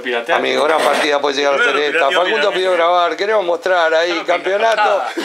Lo. Amigo, gran partida puede llegar a ser esta. Facundo pidió mira. grabar, queremos mostrar ahí campeonato.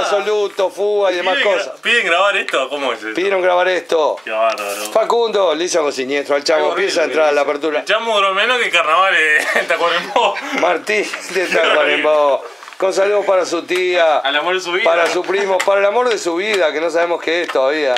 Absoluto, fuga y demás ¿Piden, cosas. ¿Piden grabar esto? ¿Cómo es esto? Pidieron grabar esto. Qué bárbaro. Facundo, hizo algo siniestro al Horrible, empieza a entrar a la apertura. Echamos duró menos que carnaval en Tacuarembó. Martín de Tacuarembó. Con saludos para su tía, Al amor de su vida. para su primo, para el amor de su vida, que no sabemos qué es todavía.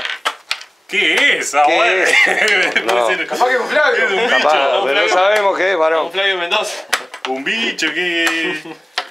¿Qué es? Ah, ¿Qué es? No. Capaz que un Flavio. es un bicho. Capaz, pero no sabemos qué es, varón. Con Flavio Mendoza. Un bicho que.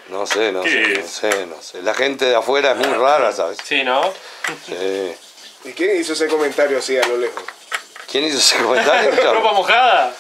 No sé, no ¿Qué sé, no sé, no sé. La gente de afuera es muy rara, ¿sabes? Sí, ¿no? Sí. ¿Y quién hizo ese comentario así a lo lejos? ¿Quién hizo ese comentario? chavo? Ropa mojada.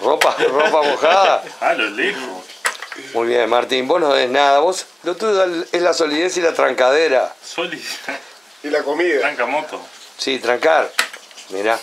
ropa, ropa mojada. A lo lejos. Muy bien, Martín, vos no des nada. Vos, lo tuyo es la solidez y la trancadera. Soli. Y la comida. Tranca moto. Sí, trancar. Mirá.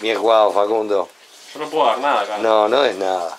Bien jugado, Facundo. Yo no puedo dar nada acá. No, no des nada.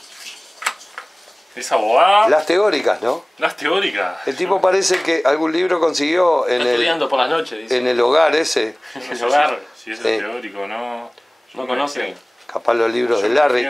Es abogada. Las teóricas, ¿no? Las teóricas. El tipo parece que algún libro consiguió en Está el, estudiando por las noches, dice. en el hogar ese. En el hogar. Si eso es teórico, no. No conocen. Capaz los libros de Larry.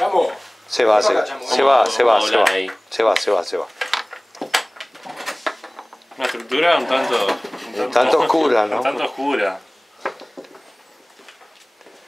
Vamos. Se va, se va, se va, se va, se va. Se va, se va, se va. Una estructura un tanto. Un tanto oscura, ¿no? tanto oscura.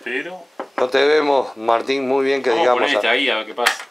Pero. No te vemos, Martín, muy bien que Vamos a digamos. poner este ahí a ver qué pasa.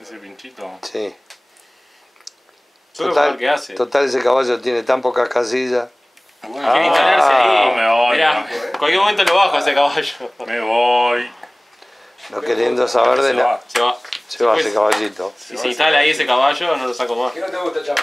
Ese pinchito. Sí. Solo ver qué hace. total, ese caballo tiene tan pocas casillas. Bueno, Quiere instalarse ahí. me voy. Mirá, en cualquier momento lo bajo a ese caballo. Me voy. No queriendo saber de Se nada. va. Se va. Se va ese caballito. Si se instala ahí ese caballo, no lo saco más. ¿Qué no te gusta, chamo?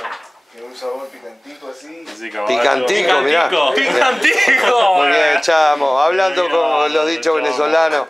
Tiene un sabor picantico así. Caballo. Picantico, mirá. Picantico. Muy bien, chamo. Hablando con los dichos venezolanos.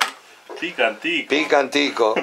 Picantico. Picantico.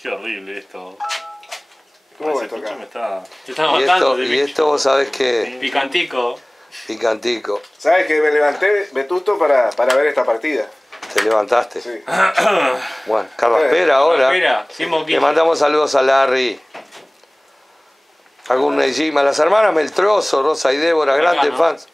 Qué horrible esto. ¿Cómo pincho acá? me está. Te está Y matando. esto, y bicho. esto vos sabés que Picantico. picantico. ¿Sabes que me levanté vetusto para, para ver esta partida? Te levantaste. Sí. Bueno, Carlos Pera ahora. Sin Le mandamos saludos a Larry. Algún Nejima, las hermanas Meltroso, Rosa y Débora, Acá, grandes ¿no? fans.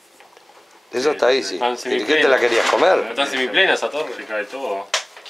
Eso está ahí, sí. Están ¿Y qué te la querías comer? Está semiplena esa torre. Se cae todo.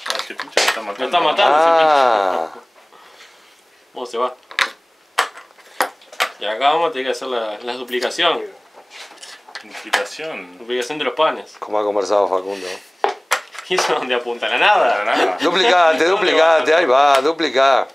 Ah, Este pincho me está matando. Lo está matando. Ah, ¿Cómo se va? Y acá vamos a tener que hacer la, la duplicación. Implicación. Duplicación de los panes. como ha conversado Facundo. ¿Y eso dónde apunta? ¿A la nada? nada. Duplicate, duplicate, ahí va, duplicá.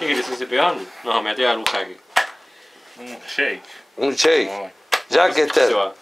¿Qué querés ese peón? No, me atrevo a un jaque. Un shake. Un shake. Jack Se Esther. va.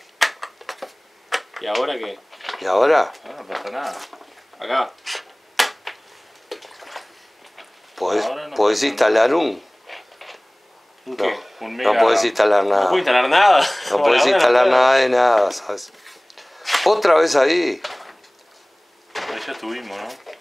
¿Y ahora qué? ¿Y ahora? Ah, no pasa nada. Acá. Podés, no podés instalar un. ¿Un No? Un mega. no podés instalar No nada. puedo instalar nada. No podés instalar nada de nada, ¿sabes? Otra vez ahí. Ahí ya estuvimos, ¿no?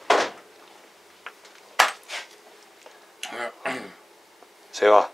Se va.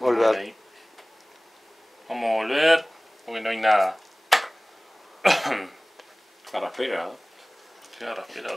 Volver. Ahí. Vamos a volver. Porque no hay nada. Carraspera.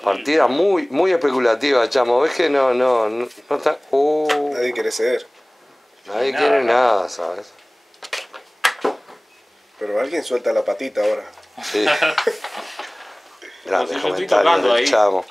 Partida muy, muy especulativa, chamo. ¿Ves que no, no, no, no está. Uh, Nadie quiere ceder. nadie Nada, quiere nada. ¿sabes? Pero alguien suelta la patita ahora. Sí. Entonces yo estoy tocando ahí. chamo.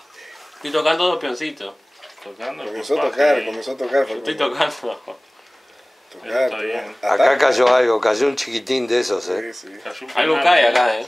Estoy tocando dos peoncitos. Tocando Comenzó a tocar, comenzó a tocar. Estoy tocando. tocar, Está bien. tocar. Acá cayó algo, cayó un chiquitín de esos, ¿eh? Sí, sí. Cayó un Algo cae acá, eh.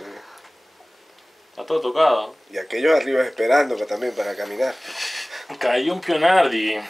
Está todo tocado. Y aquellos arriba esperando que también para caminar. Cayó un Pionardi.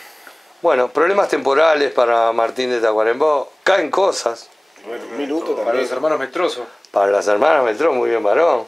Bueno, problemas temporales para Martín de Tacuarembó. Caen cosas. Bueno, un minuto Para también. los hermanos Metroso. Para las hermanas Metró, muy bien, varón.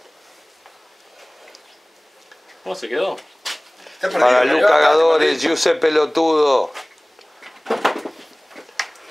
¿Cómo se quedó? Para Luca Gadores, Giuseppe Pelotudo.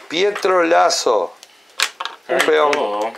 Pietro Lazo. Un peón.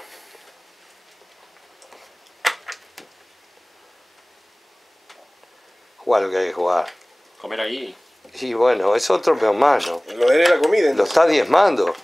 Jugar lo que hay que jugar. Comer ahí. Y bueno, es otro peón más, ¿no? Lo de la comida, Lo entonces. está diezmando.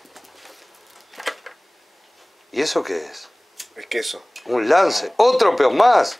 ¿Y eso qué es? Es queso. Un lance. Otro peón más.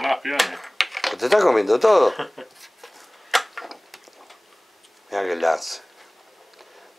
Más peones. Te estás comiendo todo. Mira que lance.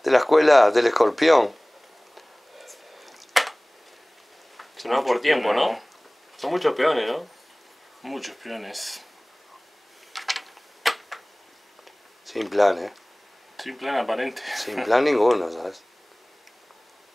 De la escuela del escorpión. Se nos va por tiempo, ¿no? Son muchos peones, ¿no? Muchos peones. Sin plan, ¿eh? Sin plan aparente. Sin plan ninguno, ¿sabes?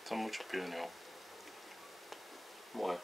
Son muchos peones. Bueno.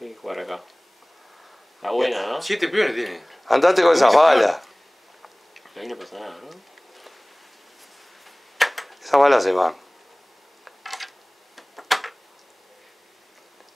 Hay que jugar acá. Está buena, ¿no? Siete peones tiene. Andate con esas balas. Ahí no pasa nada, ¿no? Esas balas se van.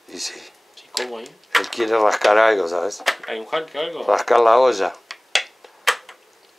Y sí, Sí, ¿cómo ahí? él quiere rascar algo, ¿sabes? ¿Hay un hack o algo? Rascar la olla.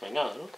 No hay nada, ¿no?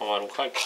Vamos a dar un hack.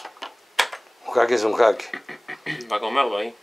Un jaque es un jaque. Va a comerlo ahí.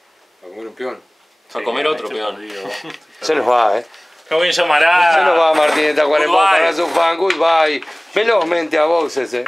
A comer un peón. A Sí, comer otro peón. Se nos va, ¿eh? ¿Cómo bien llamará? Se nos va Martineta Cuaremón Goodbye. para su fan. Goodbye. Velozmente a boxes, ¿eh?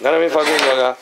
Gana mi Facundo acá.